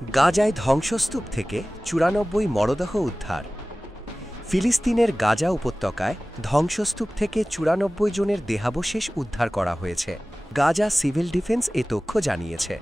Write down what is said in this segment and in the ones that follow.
গাজায় ধ্বংসস্তূপ থেকে চুরানব্বই মরদেহ উদ্ধার। ফিলিস্তিনের গাজা উপত্যকায় ধ্বংসস্তূপ থেকে চুরানব্বই জনের দেহাবশেষ উদ্ধার করা হয়েছে। গাজা সিভিল ডিফেন্স এ তথ্য জানিয়েছে।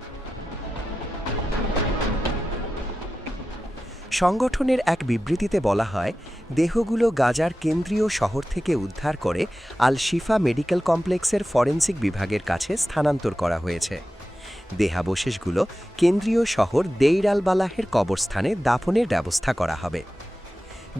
সংগঠনের এক বিবৃতিতে বলা হয়, দেহগুলো গাজার কেন্দ্রীয় শহর থেকে উদ্ধার করে আল শিফা মেডিকেল কমপ্লেক্সের ফরেনসিক বিভাগের কাছে স্থানান্তর করা হয়েছে। দেহাবশেষগুলো কেন্দ্রীয় শহর দেইর আল বালাহের কবরস্থানে দাফনের ব্যবস্থা করা হবে।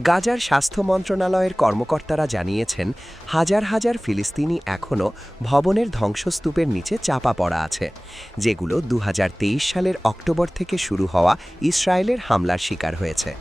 গাজার স্বাস্থ্য মন্ত্রণালয়ের কর্মকর্তারা জানিয়েছেন, হাজার হাজার ফিলিস্তিনি এখনও ভবনের ধ্বংসস্তূপের নিচে চাপা পড়া আছে, যেগুলো দু হাজার তেইশ সালের অক্টোবর থেকে শুরু হওয়া ইসরায়েলের হামলার শিকার হয়েছে।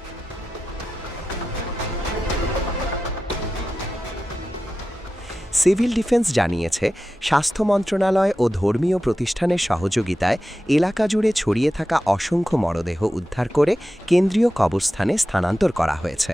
সিভিল ডিফেন্স জানিয়েছে, স্বাস্থ্য মন্ত্রণালয় ও ধর্মীয় প্রতিষ্ঠানের সহযোগিতায় এলাকা জুড়ে ছড়িয়ে থাকা অসংখ্য মরদেহ উদ্ধার করে কেন্দ্রীয় কবরস্থানে স্থানান্তর করা হয়েছে।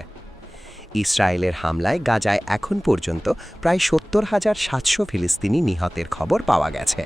ইসরায়েলের হামলায় গাজায় এখন পর্যন্ত প্রায় সত্তর হাজার সাতশো ফিলিস্তিনি নিহতের খবর পাওয়া গেছে।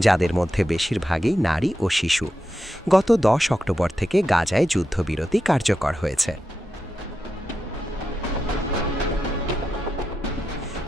যাদের মধ্যে বেশিরভাগই নারী ও শিশু। গত দশ অক্টোবর থেকে গাজায় যুদ্ধবিরতি কার্যকর হয়েছে।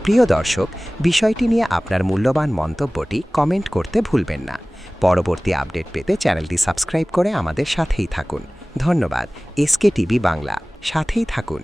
প্রিয় দর্শক, বিষয়টি নিয়ে আপনার মূল্যবান মন্তব্যটি কমেন্ট করতে ভুলবেন না। পরবর্তী আপডেট পেতে চ্যানেলটি সাবস্ক্রাইব করে আমাদের সাথেই থাকুন। ধন্যবাদ। SK TV Bangla. সাথেই থাকুন।